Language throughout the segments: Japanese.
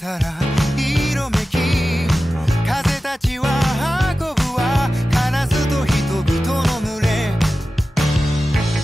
たら色めき風たちは運ぶわカラスと人々の群れ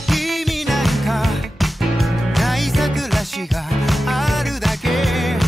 君なんか大いさくらしがあるだけ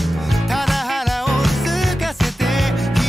ただ腹をすかせて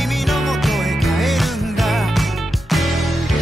君のもとへ帰るんだ。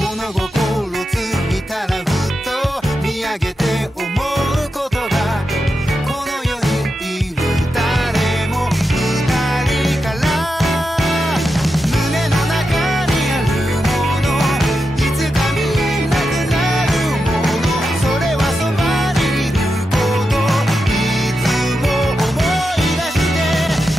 物心ついたらふっと見上げて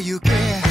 you care.